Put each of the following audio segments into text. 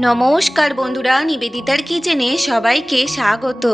নমস্কার বন্ধুরা, নিবেদিতার কিচেনে সবাইকে স্বাগত।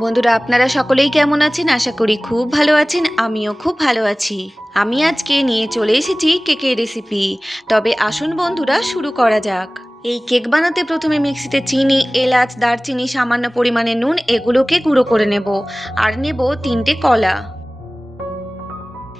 বন্ধুরা, আপনারা সকলেই কেমন আছেন? আশা করি খুব ভালো আছেন, আমিও খুব ভালো আছি। আমি আজকে নিয়ে চলে এসেছি কেকের রেসিপি তবে আসুন বন্ধুরা, শুরু করা যাক। এই কেক বানাতে প্রথমে মিক্সিতে চিনি, এলাচ, দারচিনি, সামান্য পরিমাণে নুন, এগুলোকে গুঁড়ো করে নেব। আর নেব তিনটে কলা।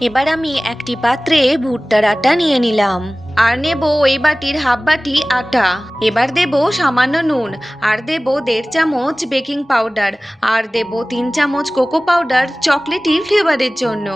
এবার আমি একটি পাত্রে ভুট্টার আটা নিয়ে নিলাম। আর নেব ওই বাটির হাফ বাটি আটা। এবার দেব সামান্য নুন, আর দেব দেড় চামচ বেকিং পাউডার, আর দেব তিন চামচ কোকো পাউডার চকলেটি ফ্লেভারের জন্য।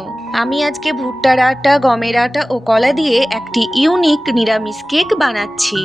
আমি আজকে ভুট্টার আটা, গমের আটা ও কলা দিয়ে একটি ইউনিক নিরামিষ কেক বানাচ্ছি।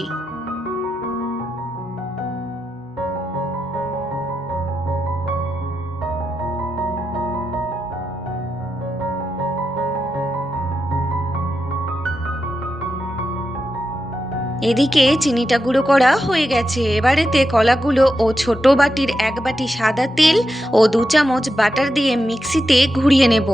এদিকে চিনিটা গুঁড়ো করা হয়ে গেছে। এবারেতে কলাগুলো ও ছোট বাটির এক বাটি সাদা তেল ও দু চামচ বাটার দিয়ে মিক্সিতে ঘুরিয়ে নেব।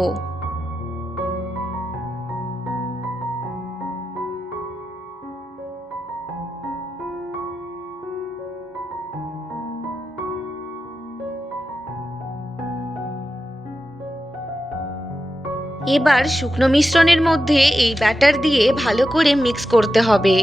এবার শুকনো মিশ্রণের মধ্যে এই ব্যাটার দিয়ে ভালো করে মিক্স করতে হবে।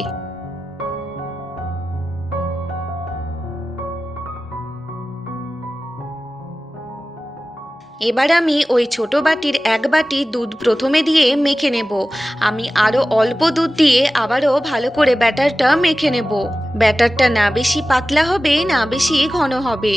এবার আমি ওই ছোট বাটির এক বাটি দুধ প্রথমে দিয়ে মেখে নেব। আমি আরও অল্প দুধ দিয়ে আবারও ভালো করে ব্যাটারটা মেখে নেব। ব্যাটারটা না বেশি পাতলা হবে, না বেশি ঘন হবে।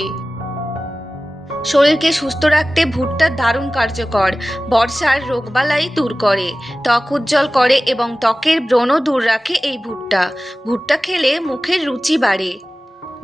শরীরকে সুস্থ রাখতে ভুট্টা দারুণ কার্যকর। বর্ষার রোগবালাই দূর করে, ত্বক উজ্জ্বল করে এবং ত্বকের ব্রণ দূর রাখে এই ভুট্টা। ভুট্টা খেলে মুখের রুচি বাড়ে।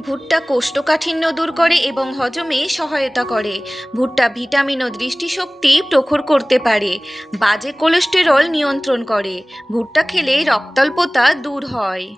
ভুট্টা কোষ্ঠকাঠিন্য দূর করে এবং হজমে সহায়তা করে। ভুট্টা ভিটামিন ও দৃষ্টিশক্তি প্রখর করতে পারে, বাজে কোলেস্টেরল নিয়ন্ত্রণ করে। ভুট্টা খেলে রক্তাল্পতা দূর হয়।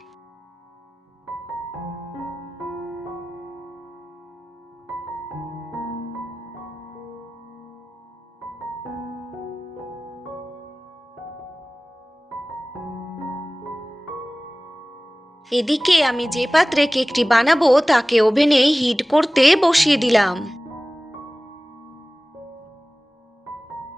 এদিকে আমি যে পাত্রে কেকটি বানাবো, তাকে ওভেনে হিট করতে বসিয়ে দিলাম।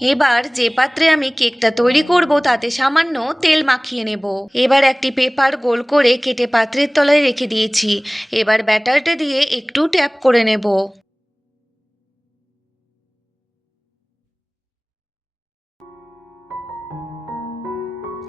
এবার যে পাত্রে আমি কেকটা তৈরি করব, তাতে সামান্য তেল মাখিয়ে নেব। এবার একটি পেপার গোল করে কেটে পাত্রের তলায় রেখে দিয়েছি। এবার ব্যাটারটা দিয়ে একটু ট্যাপ করে নেব।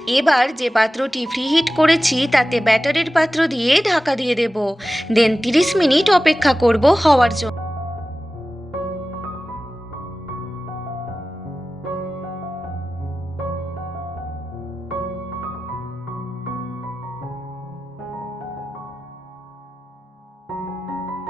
এবার যে পাত্রটি ফ্রিহিট করেছি, তাতে ব্যাটারের পাত্র দিয়ে ঢাকা দিয়ে দেব। দেন তিরিশ মিনিট অপেক্ষা করব হওয়ার জন্য।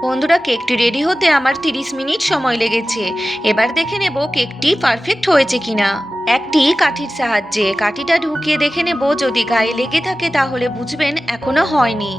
বন্ধুরা, কেকটি রেডি হতে আমার তিরিশ মিনিট সময় লেগেছে। এবার দেখে নেব কেকটি পারফেক্ট হয়েছে কিনা। একটি কাঠির সাহায্যে। কাঠিটা ঢুকিয়ে দেখে নেব, যদি গায়ে লেগে থাকে তাহলে বুঝবেন এখনও হয়নি।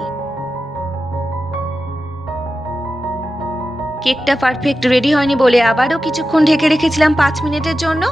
কেকটা পারফেক্ট রেডি হয়নি বলে আবারও কিছুক্ষণ ঢেকে রেখেছিলাম পাঁচ মিনিটের জন্য।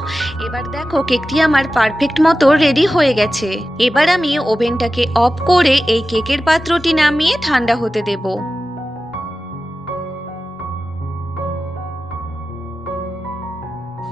এবার দেখো, কেকটি আমার পারফেক্ট মতো রেডি হয়ে গেছে। এবার আমি ওভেনটাকে অফ করে এই কেকের পাত্রটি নামিয়ে ঠান্ডা হতে দেবো।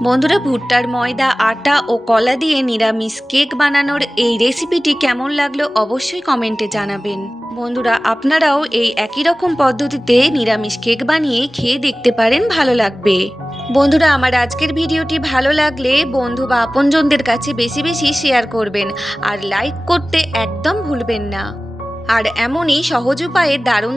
বন্ধুরা, ভুট্টার ময়দা, আটা ও কলা দিয়ে নিরামিষ কেক বানানোর এই রেসিপিটি কেমন লাগল অবশ্যই কমেন্টে জানাবেন। বন্ধুরা, আপনারাও এই একই রকম পদ্ধতিতে নিরামিষ কেক বানিয়ে খেয়ে দেখতে পারেন, ভালো লাগবে। বন্ধুরা, আমার আজকের ভিডিওটি ভালো লাগলে বন্ধু বা আপনজনদের কাছে বেশি বেশি শেয়ার করবেন আর লাইক করতে একদম ভুলবেন না। আর এমনই সহজ উপায়ে দারুণ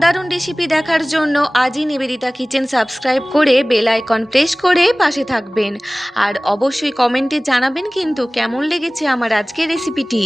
দারুণ রেসিপি দেখার জন্য আজই নিবেদিতা কিচেন সাবস্ক্রাইব করে বেল আইকন প্রেস করে পাশে থাকবেন। আর অবশ্যই কমেন্টে জানাবেন কিন্তু কেমন লেগেছে আমার আজকের রেসিপিটি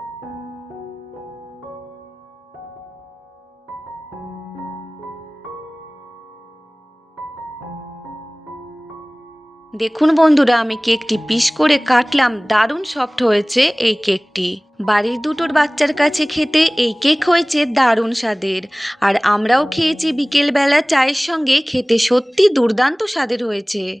দেখুন বন্ধুরা, আমি কেকটি পিস করে কাটলাম। দারুণ সফট হয়েছে এই কেকটি। বাড়ির দুটোর বাচ্চার কাছে খেতে এই কেক হয়েছে দারুণ স্বাদের। আর আমরাও খেয়েছি বিকেলবেলা চায়ের সঙ্গে, খেতে সত্যি দুর্দান্ত স্বাদের হয়েছে।